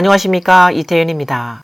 안녕하십니까 이태윤입니다.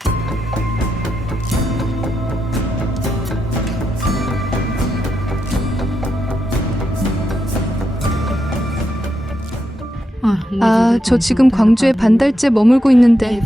아, 저 지금 광주에 반달째 머물고 있는데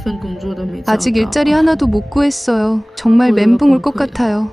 아직 일자리 하나도 못 구했어요. 정말 멘붕 올 것 같아요.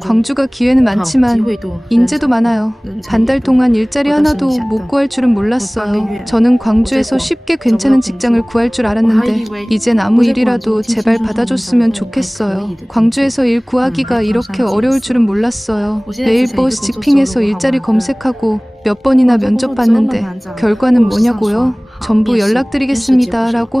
광주가 기회는 많지만 인재도 많아요. 반달 동안 일자리 하나도 못 구할 줄은 몰랐어요. 저는 광주에서 쉽게 괜찮은 직장을 구할 줄 알았는데 이젠 아무 일이라도 제발 받아줬으면 좋겠어요. 광주에서 일 구하기가 이렇게 어려울 줄은 몰랐어요. 네일버스 직핑해서 일자리 검색하고 몇 번이나 면접 봤는데 결과는 뭐냐고요? 전부 연락드리겠습니다 라고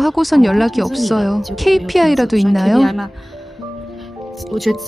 하고선 연락이 없어요. KPI라도 있나요?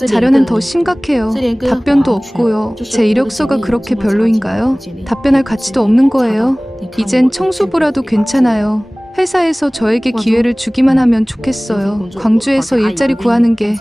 자료는 더 심각해요. 답변도 없고요. 제 이력서가 그렇게 별로인가요? 답변할 가치도 없는 거예요. 이젠 청소부라도 괜찮아요. 회사에서 저에게 기회를 주기만 하면 좋겠어요. 광주에서 일자리 구하는 게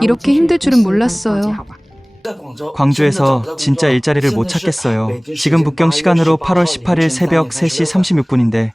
이렇게 힘들 줄은 몰랐어요. 광주에서 진짜 일자리를 못 찾겠어요. 지금 북경 시간으로 8월 18일 새벽 3시 36분인데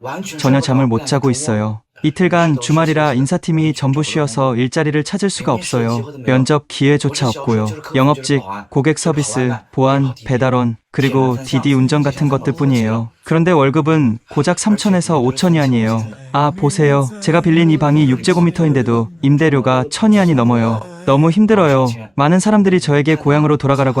전혀 잠을 못 자고 있어요. 이틀간 주말이라 인사팀이 전부 쉬어서 일자리를 찾을 수가 없어요. 면접 기회조차 없고요. 영업직, 고객 서비스, 보안, 배달원, 그리고 디디 운전 같은 것들 뿐이에요. 그런데 월급은 고작 3천에서 5천이 아니에요. 아, 보세요. 제가 빌린 이 방이 6제곱미터인데도 임대료가 1000이 넘어요. 너무 힘들어요. 많은 사람들이 저에게 고향으로 돌아가라고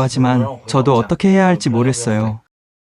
하지만 저도 어떻게 해야 할지 모르겠어요.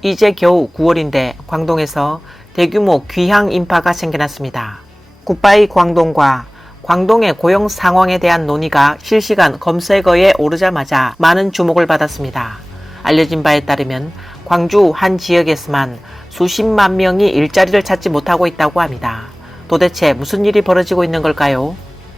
이제 겨우 9월인데 광동에서 대규모 귀향 인파가 생겨났습니다. 굿바이 광동과 광동의 고용 상황에 대한 논의가 실시간 검색어에 오르자마자 많은 주목을 받았습니다. 알려진 바에 따르면 광주 한 지역에서만 수십만 명이 일자리를 찾지 못하고 있다고 합니다. 도대체 무슨 일이 벌어지고 있는 걸까요?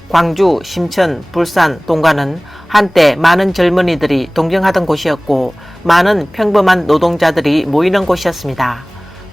광주, 심천, 불산, 동가는 한때 많은 젊은이들이 동경하던 곳이었고 많은 평범한 노동자들이 모이는 곳이었습니다.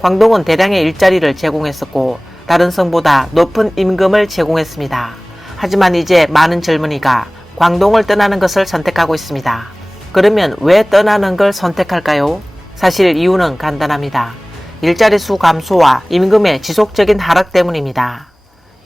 광동은 대량의 일자리를 제공했었고 다른 성보다 높은 임금을 제공했습니다. 하지만 이제 많은 젊은이가 광동을 떠나는 것을 선택하고 있습니다. 그러면 왜 떠나는 걸 선택할까요? 사실 이유는 간단합니다. 일자리 수 감소와 임금의 지속적인 하락 때문입니다.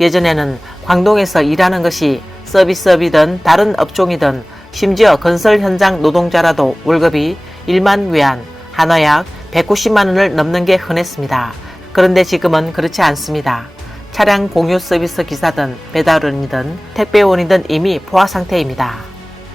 예전에는 광동에서 일하는 것이 서비스업이든 다른 업종이든 심지어 건설 현장 노동자라도 월급이 1만 위안, 한화약 190만 원을 넘는 게 흔했습니다. 그런데 지금은 그렇지 않습니다. 차량 공유 서비스 기사든 배달원이든 택배원이든 이미 포화 상태입니다.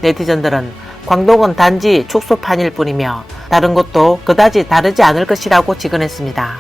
네티즌들은 광동은 단지 축소판일 뿐이며 다른 곳도 그다지 다르지 않을 것이라고 직언했습니다.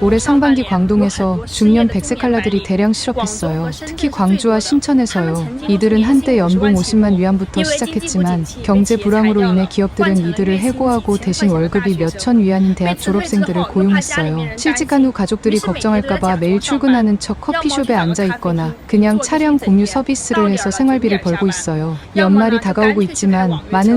올해 상반기 광동에서 중년 백색 칼라들이 대량 실업했어요. 특히 광주와 신천에서요. 이들은 한때 연봉 50만 위안부터 시작했지만 경제 불황으로 인해 기업들은 이들을 해고하고 대신 월급이 몇천 위안인 대학 졸업생들을 고용했어요. 실직한 후 가족들이 걱정할까봐 매일 출근하는 척 커피숍에 앉아 있거나 그냥 차량 공유 서비스를 해서 생활비를 벌고 있어요. 연말이 다가오고 있지만 많은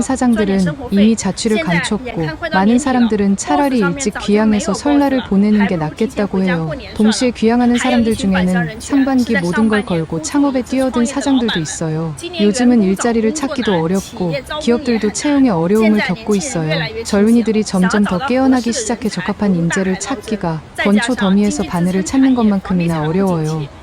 사장들은 이미 자취를 감췄고 많은 사람들은 차라리 일찍 귀향해서 설날을 보내는 게 낫겠다고 해요. 동시에 귀향하는 사람들 중에는 상반기 모든 걸 걸고 창업에 뛰어든 사장들도 있어요. 요즘은 일자리를 찾기도 어렵고 기업들도 채용에 어려움을 겪고 있어요. 젊은이들이 점점 더 깨어나기 시작해 적합한 인재를 찾기가 건초 더미에서 바늘을 찾는 것만큼이나 어려워요.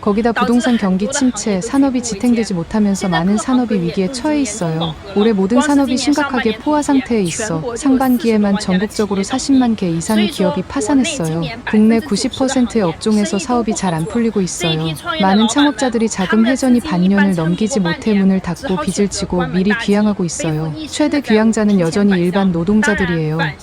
거기다 부동산 경기 침체, 산업이 지탱되지 못하면서 많은 산업이 위기에 처해 있어요. 올해 모든 산업이 심각하게 포화 상태에 있어 상반기에만 전국적으로 40만 개 이상의 기업이 파산했어요. 국내 90%의 업종에서 사업이 잘 안 풀리고 있어요. 많은 창업자들이 자금 회전이 반년을 넘기지 못해 문을 닫고 빚을 지고 미리 귀향하고 있어요. 최대 귀향자는 여전히 일반 노동자들이에요.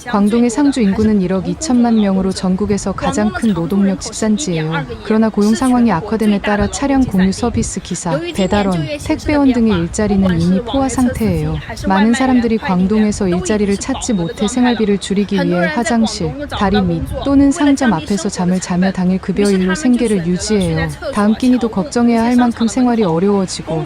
광동의 상주 인구는 1억 2천만 명으로 전국에서 가장 큰 노동력 집산지예요. 그러나 고용 상황이 악화 됨에 따라 차량 공유 서비스 기사, 배달원, 택배원 등의 일자리는 이미 포화 상태예요. 많은 사람들이 광동에서 일자리를 찾지 못해 생활비를 줄이기 위해 화장실, 다리 밑 또는 상점 앞에서 잠을 자며 당일 급여일로 생계를 유지해요. 다음 끼니도 걱정해야 할 만큼 생활이 어려워지고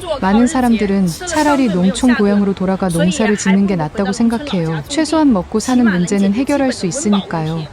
많은 사람들은 차라리 농촌 고향으로 돌아가 농사를 짓는 게 낫다고 생각해요. 최소한 먹고 사는 문제는 해결할 수 있으니까요.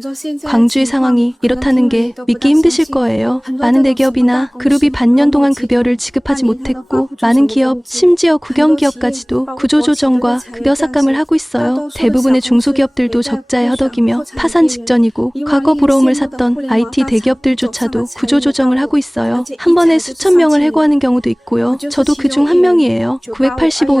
광주의 상황이 이렇다는 게 믿기 힘드실 거예요. 많은 대기업이나 그룹이 반년 동안 급여를 지급하지 못했고 많은 기업, 심지어 국영기업까지도 구조조정과 급여 삭감을 하고 있어요. 대부분의 중소기업들도 적자에 허덕이며 파산 직전이고 과거 부러움을 샀던 IT 대기업들조차도 구조조정을 하고 있어요. 한 번에 수천 명을 해고하는 경우도 있고요. 저도 그 중 한 명이에요. 985,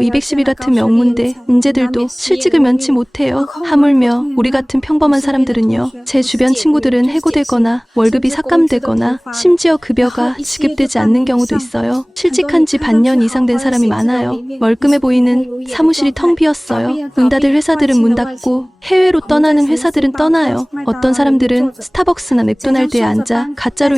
210이 같은 명문대 인재들도 실직을 면치 못해요. 하물며 우리 같은 평범한 사람들은요. 제 주변 친구들은 해고되거나 월급이 삭감되거나 심지어 급여가 지급되지 않는 경우도 있어요. 실직한 지 반년 이상 된 사람이 많아요. 멀끔해 보이는 사무실이 텅 비었어요. 문 닫을 회사들은 문 닫고 해외로 떠나는 회사들은 떠나요. 어떤 사람들은 스타벅스나 맥도날드에 앉아 가짜로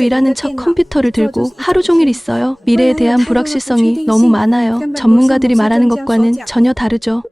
일하는 척 컴퓨터를 들고 하루 종일 있어요. 미래에 대한 불확실성이 너무 많아요. 전문가들이 말하는 것과는 전혀 다르죠.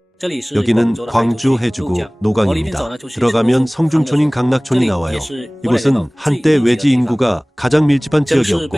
여기는 광주 해주구 노강입니다. 들어가면 성중촌인 강락촌이 나와요. 이곳은 한때 외지 인구가 가장 밀집한 지역이었고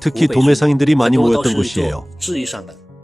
특히 도매 상인들이 많이 모였던 곳이에요.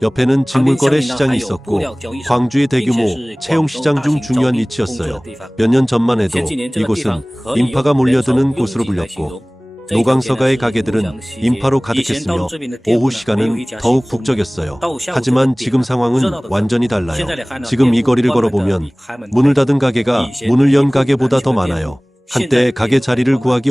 옆에는 직물거래 시장이 있었고 광주의 대규모 채용 시장 중 중요한 위치였어요. 몇 년 전만 해도 이곳은 인파가 몰려드는 곳으로 불렸고 노강서가의 가게들은 인파로 가득했으며 오후 시간은 더욱 북적였어요. 하지만 지금 상황은 완전히 달라요. 지금 이 거리를 걸어보면 문을 닫은 가게가 문을 연 가게보다 더 많아요. 한때 가게 자리를 구하기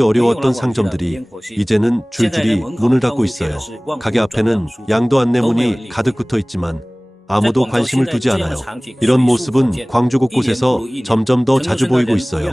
어려웠던 상점들이 이제는 줄줄이 문을 닫고 있어요. 가게 앞에는 양도 안내문이 가득 붙어 있지만 아무도 관심을 두지 않아요. 이런 모습은 광주 곳곳에서 점점 더 자주 보이고 있어요.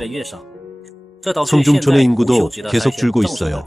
성중촌의 인구도 계속 줄고 있어요.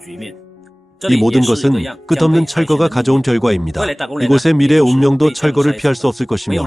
이 모든 것은 끝없는 철거가 가져온 결과입니다. 이곳의 미래 운명도 철거를 피할 수 없을 것이며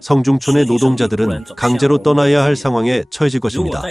성중촌의 노동자들은 강제로 떠나야 할 상황에 처해질 것입니다.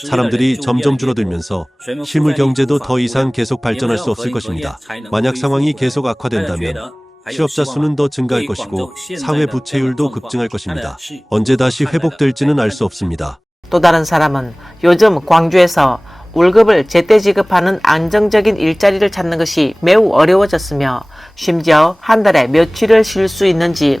사람들이 점점 줄어들면서 실물 경제도 더 이상 계속 발전할 수 없을 것입니다. 만약 상황이 계속 악화된다면 실업자 수는 더 증가할 것이고 사회 부채율도 급증할 것입니다. 언제 다시 회복될지는 알 수 없습니다. 또 다른 사람은 요즘 광주에서 월급을 제때 지급하는 안정적인 일자리를 찾는 것이 매우 어려워졌으며 심지어 한 달에 며칠을 쉴 수 있는지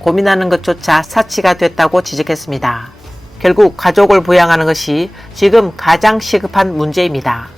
고민하는 것조차 사치가 됐다고 지적했습니다. 결국 가족을 부양하는 것이 지금 가장 시급한 문제입니다.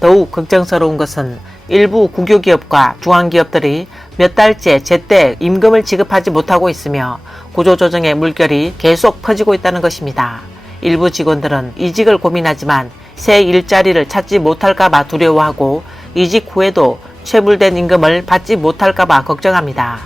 더욱 걱정스러운 것은 일부 국유기업과 중앙기업들이 몇 달째 제때 임금을 지급하지 못하고 있으며 구조조정의 물결이 계속 퍼지고 있다는 것입니다. 일부 직원들은 이직을 고민하지만 새 일자리를 찾지 못할까봐 두려워하고 이직 후에도 체불된 임금을 받지 못할까봐 걱정합니다.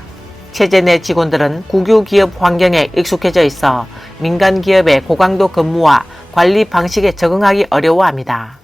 체제 내 직원들은 국유 기업 환경에 익숙해져 있어 민간 기업의 고강도 근무와 관리 방식에 적응하기 어려워합니다.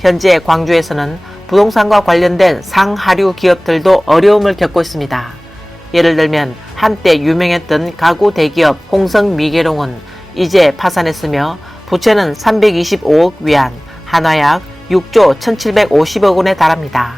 현재 광주에서는 부동산과 관련된 상하류 기업들도 어려움을 겪고 있습니다. 예를 들면 한때 유명했던 가구 대기업 홍성미계롱은 이제 파산했으며 부채는 325억 위안, 한화약 6조 1750억 원에 달합니다.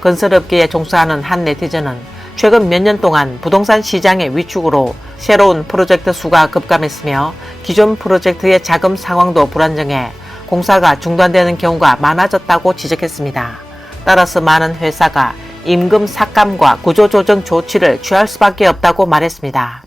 건설업계에 종사하는 한 네티즌은 최근 몇 년 동안 부동산 시장의 위축으로 새로운 프로젝트 수가 급감했으며 기존 프로젝트의 자금 상황도 불안정해 공사가 중단되는 경우가 많아졌다고 지적했습니다. 따라서 많은 회사가 임금 삭감과 구조조정 조치를 취할 수밖에 없다고 말했습니다.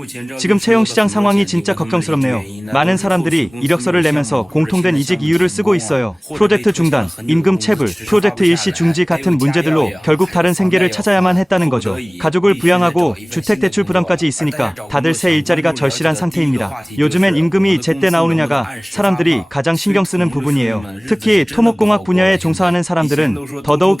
지금 채용 시장 상황이 진짜 걱정스럽네요. 많은 사람들이 이력서를 내면서 공통된 이직 이유를 쓰고 있어요. 프로젝트 중단, 임금 체불, 프로젝트 일시 중지 같은 문제들로 결국 다른 생계를 찾아야만 했다는 거죠. 가족을 부양하고 주택 대출 부담까지 있으니까 다들 새 일자리가 절실한 상태입니다. 요즘엔 임금이 제때 나오느냐가 사람들이 가장 신경 쓰는 부분이에요. 특히 토목공학 분야에 종사하는 사람들은 더더욱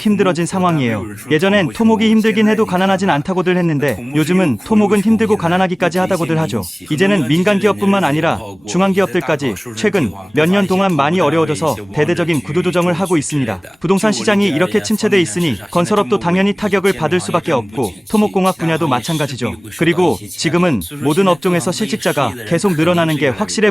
힘들어진 상황이에요. 예전 엔 토목이 힘들긴 해도 가난하진 않다고들 했는데 요즘은 토목은 힘들고 가난하기까지 하다고들 하죠. 이제는 민간 기업뿐만 아니라 중앙 기업들까지 최근 몇 년 동안 많이 어려워져서 대대적인 구조조정을 하고 있습니다. 부동산 시장이 이렇게 침체돼 있으니 건설업도 당연히 타격을 받을 수밖에 없고 토목공학 분야도 마찬가지죠. 그리고 지금은 모든 업종에서 실직자가 계속 늘어나는 게 확실해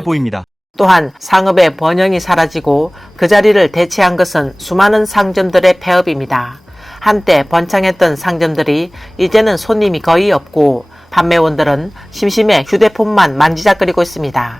보입니다. 또한 상업의 번영이 사라지고 그 자리를 대체한 것은 수많은 상점들의 폐업입니다. 한때 번창했던 상점들이 이제는 손님이 거의 없고 판매원들은 심심해 휴대폰만 만지작거리고 있습니다.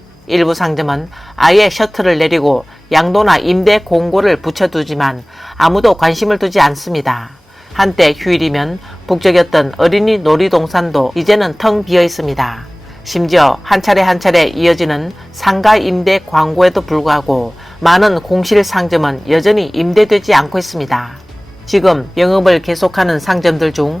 일부 상점은 아예 셔터를 내리고 양도나 임대 공고를 붙여두지만 아무도 관심을 두지 않습니다. 한때 휴일이면 북적였던 어린이 놀이동산도 이제는 텅 비어 있습니다. 심지어 한 차례 한 차례 이어지는 상가 임대 광고에도 불구하고 많은 공실 상점은 여전히 임대되지 않고 있습니다. 지금 영업을 계속하는 상점들 중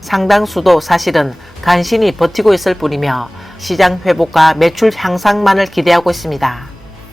상당수도 사실은 간신히 버티고 있을 뿐이며 시장 회복과 매출 향상만을 기대하고 있습니다.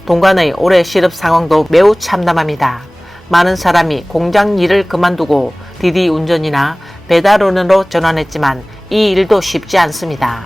동관의 올해 실업 상황도 매우 참담합니다. 많은 사람이 공장 일을 그만두고 디디 운전이나 배달원으로 전환했지만 이 일도 쉽지 않습니다.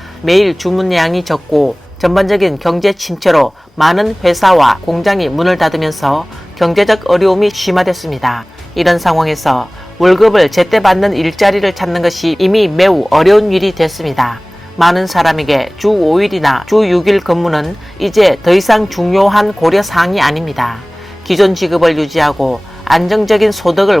매일 주문량이 적고 전반적인 경제 침체로 많은 회사와 공장이 문을 닫으면서 경제적 어려움이 심화됐습니다. 이런 상황에서 월급을 제때 받는 일자리를 찾는 것이 이미 매우 어려운 일이 됐습니다. 많은 사람에게 주 5일이나 주 6일 근무는 이제 더 이상 중요한 고려 사항이 아닙니다. 기존 직업을 유지하고 안정적인 소득을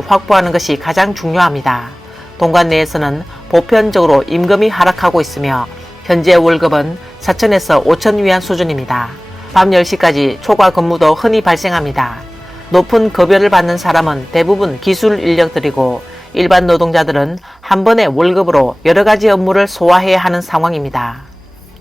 확보하는 것이 가장 중요합니다. 동관 내에서는 보편적으로 임금이 하락하고 있으며 현재 월급은 4천에서 5천 위안 수준입니다. 밤 10시까지 초과 근무도 흔히 발생합니다. 높은 급여를 받는 사람은 대부분 기술 인력들이고 일반 노동자들은 한 번의 월급으로 여러 가지 업무를 소화해야 하는 상황입니다.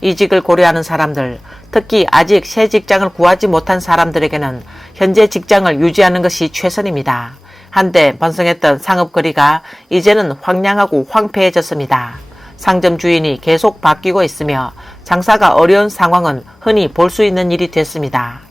이직을 고려하는 사람들, 특히 아직 새 직장을 구하지 못한 사람들에게는 현재 직장을 유지하는 것이 최선입니다. 한때 번성했던 상업거리가 이제는 황량하고 황폐해졌습니다. 상점 주인이 계속 바뀌고 있으며 장사가 어려운 상황은 흔히 볼 수 있는 일이 됐습니다.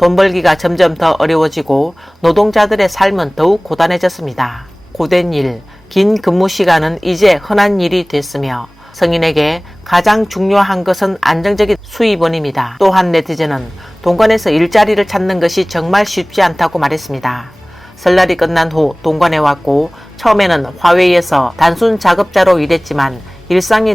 돈 벌기가 점점 더 어려워지고 노동자들의 삶은 더욱 고단해졌습니다. 고된 일, 긴 근무 시간은 이제 흔한 일이 됐으며 성인에게 가장 중요한 것은 안정적인 수입원입니다. 또한 네티즌은 동관에서 일자리를 찾는 것이 정말 쉽지 않다고 말했습니다. 설날이 끝난 후 동관에 왔고 처음에는 화웨이에서 단순 작업자로 일했지만 일상이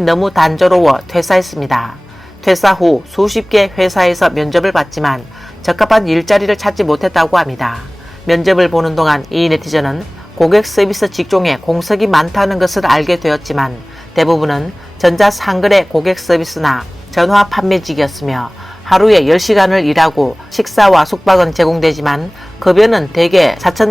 너무 단조로워 퇴사했습니다. 퇴사 후 수십 개 회사에서 면접을 봤지만 적합한 일자리를 찾지 못했다고 합니다. 면접을 보는 동안 이 네티즌은 고객 서비스 직종에 공석이 많다는 것을 알게 되었지만 대부분은 전자 상거래 고객 서비스나 전화 판매직이었으며 하루에 10시간을 일하고 식사와 숙박은 제공되지만 급여는 대개 4천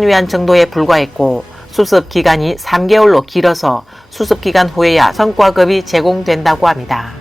위안 정도에 불과했고 수습 기간이 3개월로 길어서 수습 기간 후에야 성과급이 제공된다고 합니다.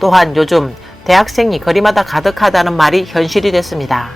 또한 요즘 대학생이 거리마다 가득하다는 말이 현실이 됐습니다.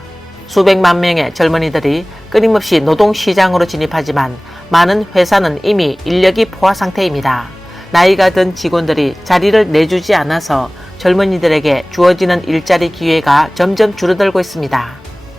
수백만 명의 젊은이들이 끊임없이 노동시장으로 진입하지만 많은 회사는 이미 인력이 포화 상태입니다. 나이가 든 직원들이 자리를 내주지 않아서 젊은이들에게 주어지는 일자리 기회가 점점 줄어들고 있습니다.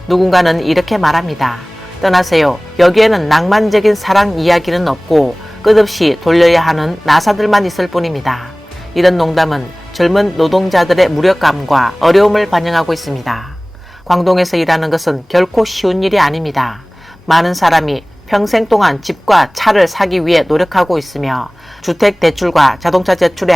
누군가는 이렇게 말합니다. 떠나세요. 여기에는 낭만적인 사랑 이야기는 없고 끝없이 돌려야 하는 나사들만 있을 뿐입니다. 이런 농담은 젊은 노동자들의 무력감과 어려움을 반영하고 있습니다. 광동에서 일하는 것은 결코 쉬운 일이 아닙니다. 많은 사람이 평생 동안 집과 차를 사기 위해 노력하고 있으며 주택 대출과 자동차 대출의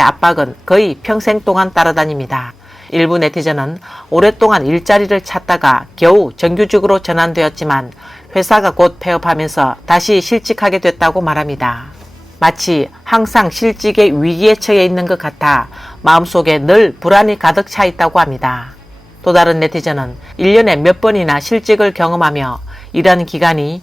압박은 거의 평생 동안 따라다닙니다. 일부 네티즌은 오랫동안 일자리를 찾다가 겨우 정규직으로 전환되었지만 회사가 곧 폐업하면서 다시 실직하게 됐다고 말합니다. 마치 항상 실직의 위기에 처해 있는 것 같아 마음속에 늘 불안이 가득 차 있다고 합니다. 또 다른 네티즌은 1년에 몇 번이나 실직을 경험하며 일하는 기간이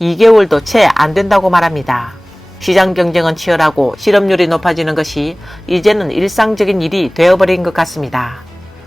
2개월도 채 안 된다고 말합니다. 시장 경쟁은 치열하고 실업률이 높아지는 것이 이제는 일상적인 일이 되어버린 것 같습니다.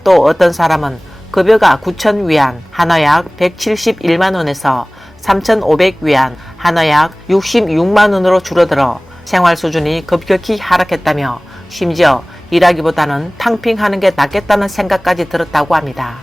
또 어떤 사람은 급여가 9천 위안, 한화약 171만 원에서 3,500 위안, 한화약 66만 원으로 줄어들어 생활 수준이 급격히 하락했다며 심지어 일하기보다는 탕핑하는 게 낫겠다는 생각까지 들었다고 합니다.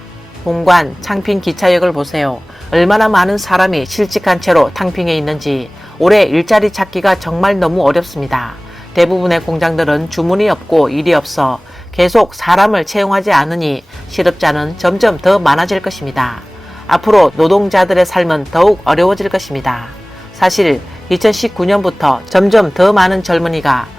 본관 창핑 기차역을 보세요. 얼마나 많은 사람이 실직한 채로 탕핑해 있는지 올해 일자리 찾기가 정말 너무 어렵습니다. 대부분의 공장들은 주문이 없고 일이 없어 계속 사람을 채용하지 않으니 실업자는 점점 더 많아질 것입니다. 앞으로 노동자들의 삶은 더욱 어려워질 것입니다. 사실 2019년부터 점점 더 많은 젊은이가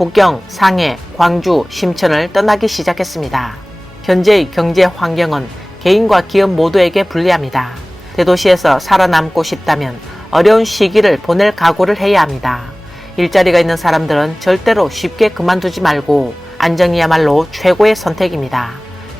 북경, 상해, 광주, 심천을 떠나기 시작했습니다. 현재의 경제 환경은 개인과 기업 모두에게 불리합니다. 대도시에서 살아남고 싶다면 어려운 시기를 보낼 각오를 해야 합니다. 일자리가 있는 사람들은 절대로 쉽게 그만두지 말고 안정이야말로 최고의 선택입니다.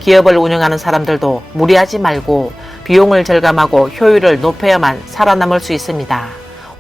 기업을 운영하는 사람들도 무리하지 말고 비용을 절감하고 효율을 높여야만 살아남을 수 있습니다.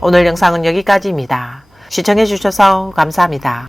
오늘 영상은 여기까지입니다. 시청해주셔서 감사합니다.